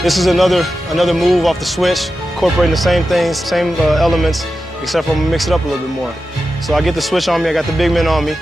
This is another another move off the switch, incorporating the same things, same uh, elements, except for I'm gonna mix it up a little bit more. So I get the switch on me, I got the big men on me.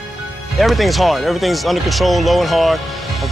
Everything's hard, everything's under control, low and hard.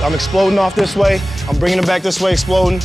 I'm exploding off this way, I'm bringing it back this way, exploding.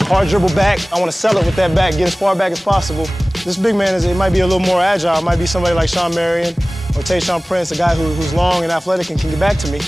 Hard dribble back, I wanna sell it with that back, get as far back as possible. This big man, is, it might be a little more agile, it might be somebody like Shawn Marion or Tayshaun Prince, a guy who, who's long and athletic and can get back to me.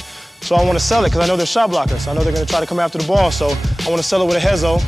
So I want to sell it because I know they're shot blockers. I know they're going to try to come after the ball. So I want to sell it with a hezo,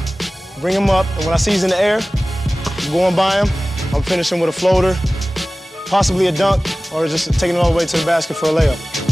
bring him up, and when I see he's in the air, I'm going by him. I'm finishing with a floater, possibly a dunk, or just taking it all the way to the basket for a layup.